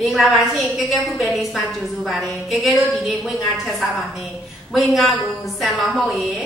မင်္ဂလာပါရှင်ကဲကဲဖူပဲလေးစပန်ကြိုဆိုပါတယ်ကဲကဲတို့ဒီနေ့မွေးငါချက်စားပါမယ်မွေးငါကိုဆန်လောင်မှုတ်ရဲ့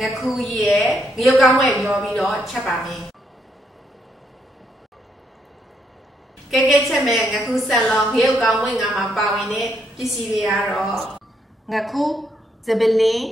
ငခူးရဲ့ငရုတ်ကောင်းဝဲရောပြီးတော့ချက်ပါမယ်ကဲကဲချက်မဲ့ငခူးဆန်လောင်ငရုတ်ကောင်းဝဲငါမှာပါဝင်တဲ့ပစ္စည်းတွေကတော့ငခူးဇပလင်း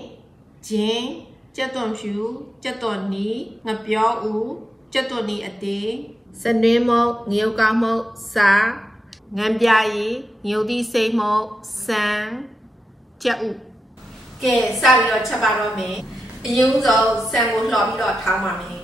ဂျင်းကြက်သွန်ဖြူကြက်သွန်နီငပြောဦးကြက်သွန်နီအသေးစနွေးမုတ်ငရုတ်ကောင်းမုတ်စား ငံပြရီငုတ်တိစိတ်မုတ်စံကြက်ဥကဲစပြီးတော့ချက်ပါတော့မယ်အရင်ဆုံးစံကိုလှော်ပြီးတော့ထားပါမယ်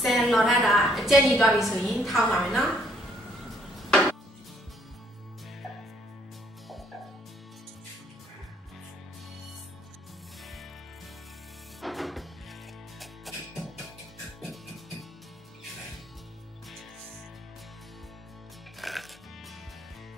ဆန်လော်ထားတာအကျက်ကြီးသွားပြီဆိုရင်ထောင်းပါမယ်နော်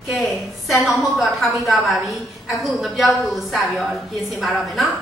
ကဲဆန်တော်မှုတ်တော့ထားပြီးသွားပါပြီအခုငပြောက်ကိုစပြီးတော့ပြင်ဆင်ပါတော့မယ်နော်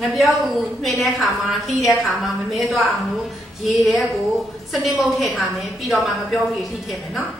ငပြောက်ကိုနှွေတဲ့ခါမှာလှီးတဲ့ခါမှာမမဲသွားအောင်လို့ရေထဲကိုစနစ်မုတ်ထည့်ထားမယ်ပြီးတော့မှငပြောက်ကိုလှီးထည့်မယ်နော်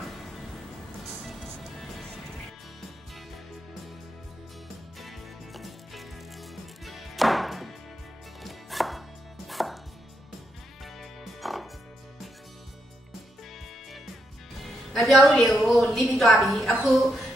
ငပြောက်တွေကိုလိပြီးသွားပြီအခု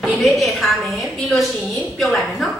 နေလေးတည်ထားမယ်ပြီးလို့ရှိရင်ပြုတ်လိုက်မယ်နော်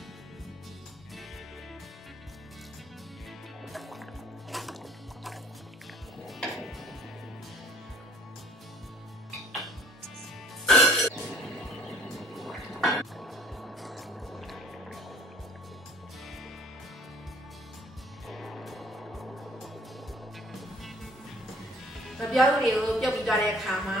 မပြောက်တွေကိုပြုတ်ပြီးသွားတဲ့အခါမှာ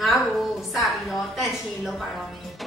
ငါးကိုစပြီးတော့တန့်ရှင်းလုပ်ပါတော့မယ်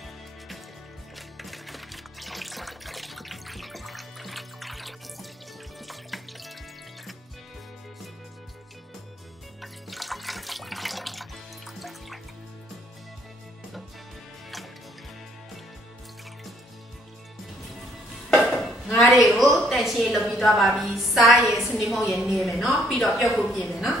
ငါးတွေကိုတန့်ရှင်းလုပ်ပြီးသွားပါပြီစားရယ်စနေမုတ်ရယ်နေမယ်နော်ပြီးတော့ပြုတ်ဖို့ပြင်မယ်နော်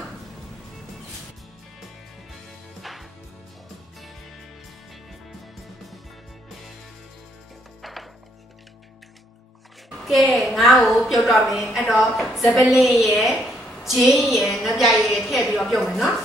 ကဲငါ့ကိုပြုတ်တော့မယ်အဲ့တော့ဇပလင်းရယ်ဂျင်းရယ်ငပြရယ်ထည့်ပြီးတော့ပြုတ်မယ်နော်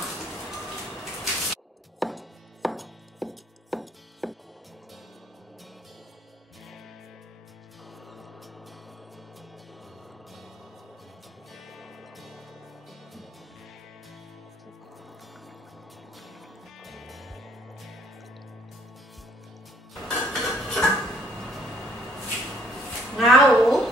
ငါ့ကို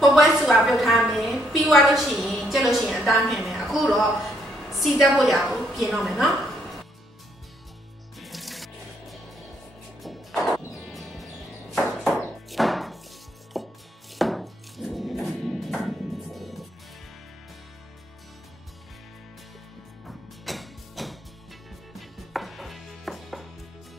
ပေါ်ပွဲစုအောင်ပြုတ်ထားမယ်ပြီးသွားလို့ရှိရင်ကြက်လို့ရှိရင်အသားနှင်မယ်အခုတော့စီတက်ဖို့ရအောင်ပြင်တော့မယ်နော်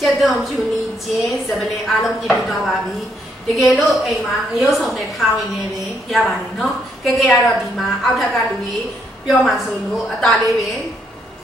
ကြက်သွန်ဖြူနီချင်းစပလင်အားလုံးပြင်ပြီးသွားပါပြီတကယ်လို့အိမ်မှာငရုတ်ဆောင်နဲ့ထားဝင်နေပဲရပါတယ်နော်ကဲကဲကတော့ဒီမှာအောက်ထပ်ကလူတွေပြောမှဆိုလို့အသားလေးပဲ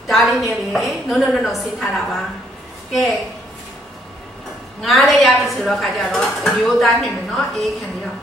ဓာတ်လေးနဲ့ပဲနုံနုံနုံနုံဆင်းထားတာပါကဲငားလေးရပြီဆိုတော့ခါကြတော့အယိုးသားနေမယ်နော်အေးခံပြီးတော့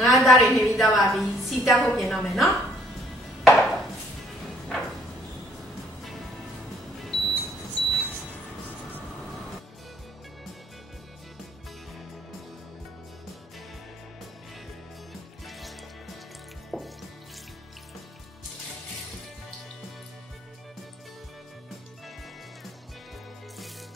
ငါးသားတွေနေပြီးသားပါပြီစီတက်ဖို့ပြင်တော့မယ်နော်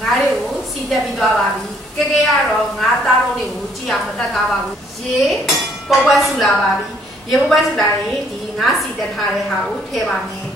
ငါးတွေကိုစီတက်ပြီးသွားပါပြီကဲကဲကတော့ငါးသားလုံးတွေကိုကြည့်အောင်မတက်ထားပါဘူးရေပေါ်ပွက်ဆူလာပါပြီရေပေါ်ပွက်ဆူလာရင်ဒီငါးစီတက်ထားတဲ့ဟာကိုထည့်ပါမယ်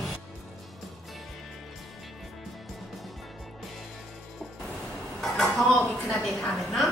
ဟောပြီးခဏတည်းထားမယ်နော်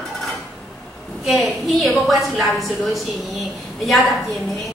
ကဲဟင်းရေပေါ်ပွက်ဆူလာပြီဆိုလို့ရှိရင်အရသာပြင်မယ်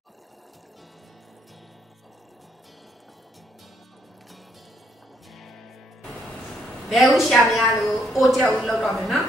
များလို့အိုးကြောက်လောက်တော့မယ်နော်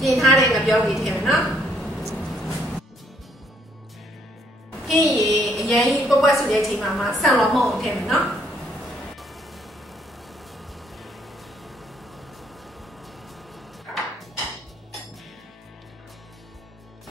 ပြင်ထားတဲ့ငပြောကြီးထည့်မယ်နော်ဟင်းရေအရင်ပပွက်ဆိုတဲ့အချိန်မှာမှဆန်လောမုံထည့်မယ်နော်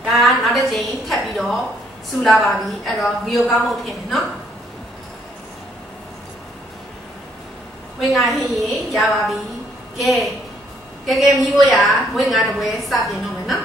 ဒါနောက်တစ်ချိန်ထပ်ပြီးတော့ဆူလာပါပြီအဲ့တော့ငီယိုကောင်းမှုဖြစ်မယ်နော် ဝင်ငါဟင်းရေရပါပြီကဲကဲကဲမြည်ဖို့ရဝင်ငါတပွဲစပြင်တော့မယ်နော်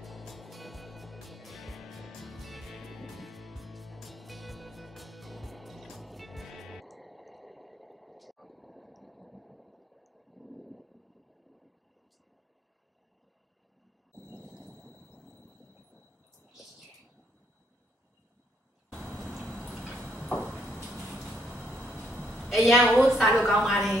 အရန်ကိုစားလို့ကောင်းပါတယ်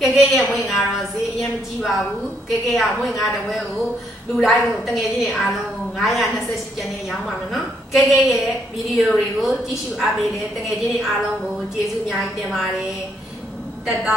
ကဲကဲရဲ့ဝင်ငါတော့ဈေးအရင်မကြည့်ပါဘူးကဲကဲကဝင်ငါတဝဲကိုလူတိုင်းကိုတငယ်ချင်းတွေအားလုံးကို928ကျန်နဲ့ရောင်းပါမယ်နော်ကဲကဲရဲ့ဗီဒီယိုတွေကိုကြည့်ရှုအားပေးတဲ့တငယ်ချင်းတွေအားလုံးကိုကျေးဇူးအများကြီးတင်ပါတယ်တတ